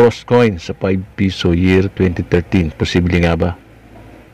Pros coin sa 5 piso year 2013. Posible nga ba?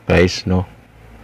Guys, no?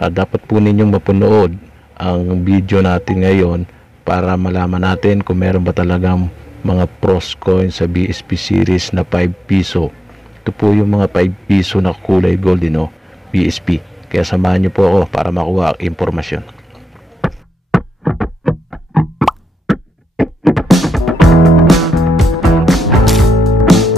Ah, dapat po ninyong mapanood ang video natin ngayon para malaman natin kung meron ba talagang mga pros coin sa BSP series na 5 piso. Ito po yung mga 5 piso na kulay gold, no? BSP. Kaya samahan niyo po ako para makuha ang impormasyon.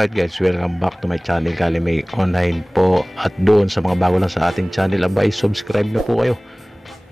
Alright guys, welcome back to my channel Kalimay Online po. At doon sa mga bago lang sa ating channel abay subscribe na po kayo.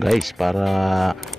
Guys para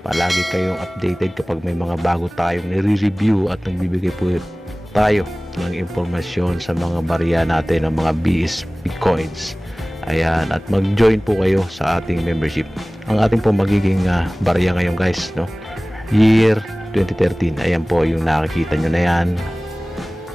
palagi kayong updated kapag may mga bago tayong nire-review at nagbibigay po tayo ng impormasyon sa mga barya natin ng mga BSP coins. Ayan at mag-join po kayo sa ating membership. Ang ating po magiging uh, barya ngayon guys no? Year 2013 ayan po yung nakikita nyo na yan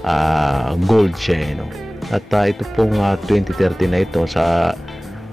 uh, gold siya eh, no? at uh, ito pong uh, 2013 na ito sa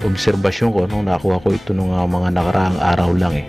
obserbasyon ko nung nakuha ko ito nung uh, mga nakaraang araw lang eh.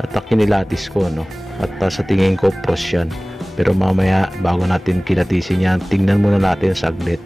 At uh, kinilatis ko no? At uh, sa tingin ko pros yan. Pero mamaya bago natin kilatisin yan tingnan muna natin saglit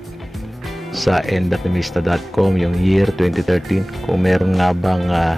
sa endatimista.com yung year 2013 kung meron nga bang uh,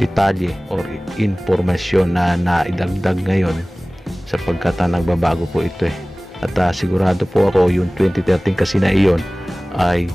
detalye or informasyon na naidagdag ngayon sapagkat uh, nagbabago po ito eh at uh, sigurado po ako yung 2013 kasi na iyon ay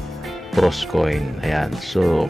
pros coin ayan. So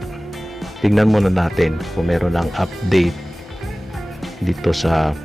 tingnan muna natin kung meron ng update dito sa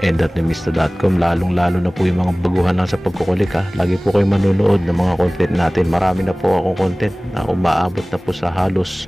end.nemista.com lalong lalo na po yung mga baguhan lang sa pagkukulik ha. Lagi po kayo manunood ng mga content natin. Marami na po akong content na umaabot na po sa halos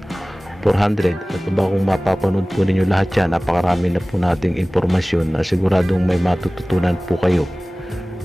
400 at ba kung mapapanood po ninyo lahat yan napakarami na po nating informasyon na siguradong may matututunan po kayo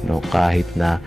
no kahit na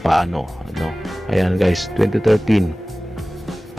paano no. Ayan guys 2013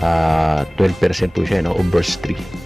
uh, 12% po siya no overs 3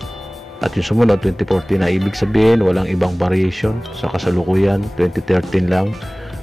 at yung sumunod 2014 na ibig sabihin walang ibang variation sa kasalukuyan. 2013 lang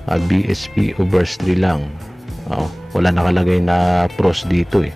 uh, BSP overs 3 lang. Oh, wala nakalagay na pros dito eh.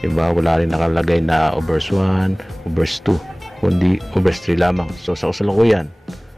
Diba? Wala rin nakalagay na overs 1 overs 2 kundi overs 3 lamang. So sa kasalukuyan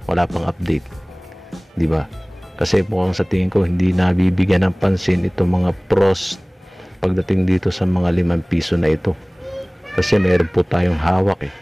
wala pang update. Diba kasi mukhang sa tingin ko hindi nabibigyan ng pansin itong mga pros pagdating dito sa mga 5 piso na ito kasi meron po tayong hawak eh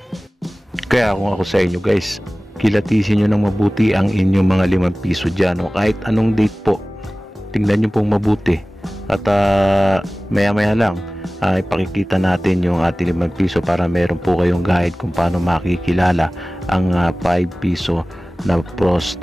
kaya kung ako sa inyo guys, kilatisin nyo ng mabuti ang inyong mga 5 piso dyan. O kahit anong date po, tingnan nyo pong mabuti. At uh, maya maya lang, uh, ipakikita natin yung ating 5 piso para meron po kayong guide kung paano makikilala ang uh, 5 piso na Frost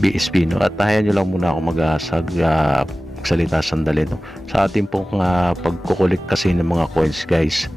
BSP. No? At tahayan nyo lang muna ako magasag uh, salita sandali no sa ating pong uh, pagkukulik kasi ng mga coins guys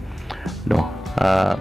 no uh,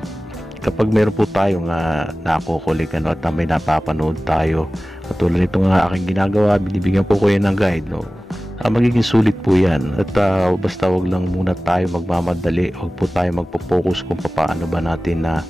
kapag meron po tayong uh, nakukulik ano, at may napapanood tayo katulad nito nga aking ginagawa binibigyan po ko yan ng guide no? uh, magiging sulit po yan at uh, basta wag lang muna tayo magmamadali wag po tayo magpo-focus kung paano ba natin na uh,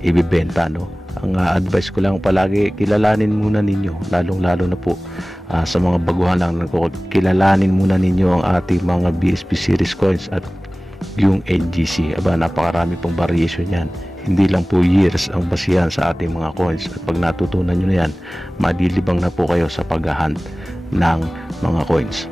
ibibenta no? ang uh, advice ko lang palagi kilalanin muna ninyo lalong lalo na po uh, sa mga baguhan lang kilalanin muna ninyo ang ating mga BSP series coins at yung NGC aba napakarami pong variation yan. Hindi lang po years ang basihan sa ating mga coins. At pag natutunan nyo na yan madilibang na po kayo sa paghahunt ng mga coins.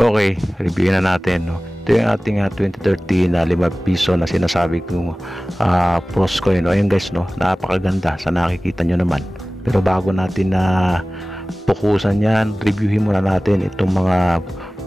Okay review na natin no? Ito yung ating uh, 2013 na uh, 5 piso na sinasabi kong uh, pros coin no? ayun guys no? Napakaganda. Sa nakikita nyo naman. Pero bago natin na uh, pukusan yan reviewin muna natin itong mga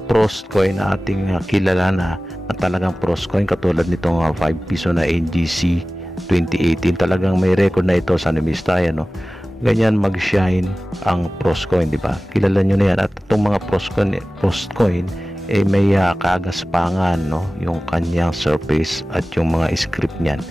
pros coin na ating uh, kilala na na talagang pros coin katulad nitong uh, 5 piso na NGC 2018 talagang may record na ito sa Numistaya no? Ganyan mag-shine ang pros coin di ba? Kilala nyo na yan. At itong mga pros coin pros coin eh may uh, kagaspangan no? Yung kanyang surface at yung mga script niyan.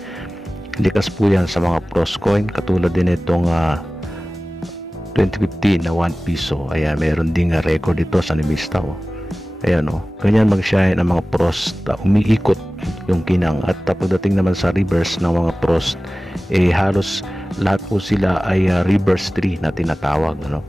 Likas po yan sa mga pros coin katulad din itong uh, 2015 na 1 piso. Ayan meron ding uh, record ito sa Numista oh. Ayan oh. ganyan mag-shine ang mga frost. Uh, umiikot yung kinang. At uh, pagdating naman sa reverse ng mga frost eh halos lahat po sila ay uh, reverse tree na tinatawag ano?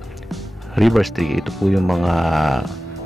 reverse tree. Ito po yung mga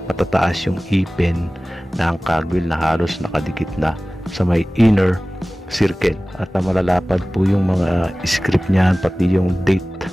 matataas yung ipin na ang kagwil na halos nakadikit na sa may inner circle at na malalapad po yung mga script niyan pati yung date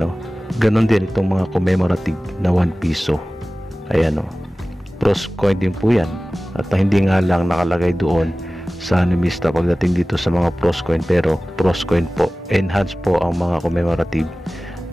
no? Ganon din itong mga commemorative na 1 piso. Ayan o pros coin din po yan. At hindi nga lang nakalagay doon sa animista pagdating dito sa mga pros coin pero pros coin po. Enhance po ang mga commemorative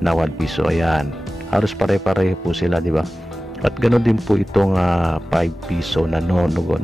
na 1 piso. Ayan. Halos pare-pareho po sila di ba at ganoon din po itong uh, 5 piso na nonagon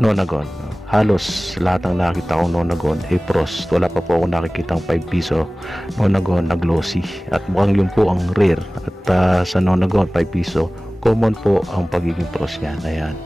nonagon. Halos lahat ng nakita ko nonagon ay pros. Wala pa po ako nakikitang 5 piso nonagon na glossy. At mukhang yun po ang rare. At uh, sa nonagon 5 piso common po ang pagiging pros niyan. Ayan.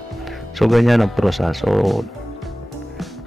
So ganyan ang pros ha so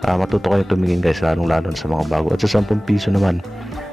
uh, matuto kayo tumingin guys lalong lalo sa mga bago. At sa 10 piso naman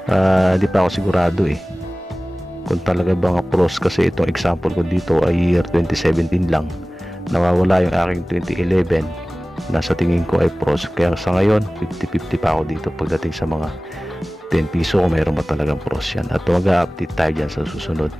uh, di pa ako sigurado eh kung talaga bang pros kasi itong example ko dito ay year 2017 lang. Nawawala yung aking 2011 nasa tingin ko ay pros kaya sa ngayon 50-50 pa ako dito pagdating sa mga 10 piso kung mayroon ba talagang pros yan. At mag-update tayo dyan sa susunod.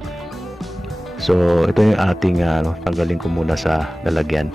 So ito yung ating uh, tanggalin ko muna sa lalagyan.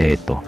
Ito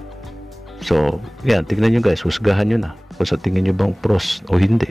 so yan tingnan nyo guys husgahan nyo na kung sa tingin nyo bang pros o hindi.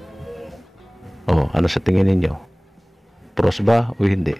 Oh ano sa tingin niyo pros ba o hindi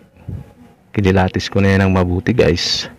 kinilatis ko na yan ng mabuti guys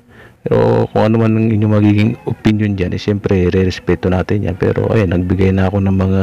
pero kung ano man ang inyong magiging opinion dyan, eh, siyempre, re-respeto natin yan. Pero ayun, nagbigay na ako ng mga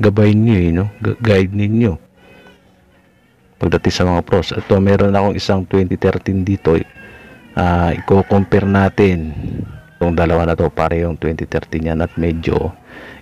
gabay niyo, eh, no? guide ninyo. Pagdating sa mga pros. Ito, meron akong isang 2013 dito. Uh, i-compare natin itong dalawa na to para yung 2013 yan at medyo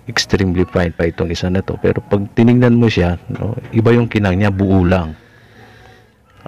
extremely fine pa itong isa na to pero pag tiningnan mo siya no, iba yung kinang niya buo lang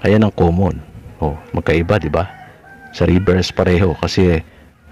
ayan ang common. Oh, magkaiba di ba? Sa reverse pareho kasi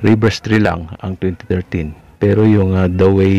reverse 3 lang ang 2013 pero yung uh, the way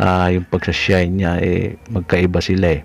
uh, yung pagsa-shine niya eh magkaiba sila eh.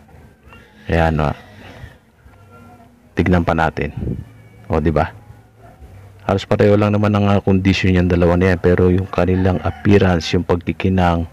Kaya ano tignan pa natin. O di ba? Halos pareho lang naman ang uh, condition yung dalawa na yan pero yung kanilang appearance yung pagtikinang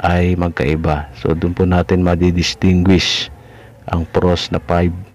ay magkaiba. So doon po natin madidistinguish ang pros na 5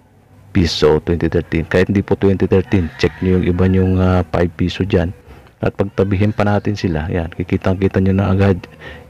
piso 2013 kahit hindi po 2013 check nyo yung iba yung uh, 5 piso dyan. At pagtabihin pa natin sila yan kikitang kita nyo na agad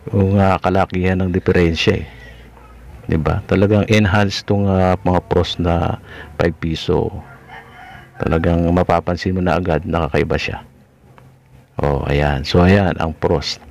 yung uh, kalakihan ng diferensya eh. 'di ba talagang enhance tong uh, mga pros na 5 piso. Talagang mapapansin mo na agad nakakaiba siya. Oh ayan. So ayan ang pros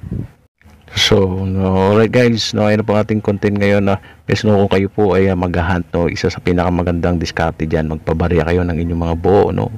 So, no, alright guys, no, ayun po ating content ngayon na guys, no, kung kayo po ay uh, maghahunt, no, isa sa pinakamagandang diskarte dyan, magpabarya kayo ng inyong mga buo, no.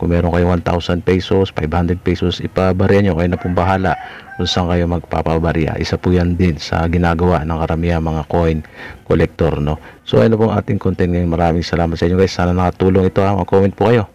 Kung meron kayo 1,000 pesos, 500 pesos, ipabarya nyo, kayo na pong bahala kung saan kayo magpapabarya. Isa po yan din sa ginagawa ng karamihan mga coin collector, no. So, ayun po ating content ngayon. Maraming salamat sa inyo guys. Sana nakatulong ito ha. Mag-comment po kayo.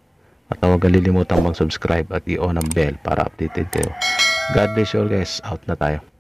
At huwag kalilimutang mag-subscribe at i-on ang bell para updated kayo. God bless you all guys. Out na tayo.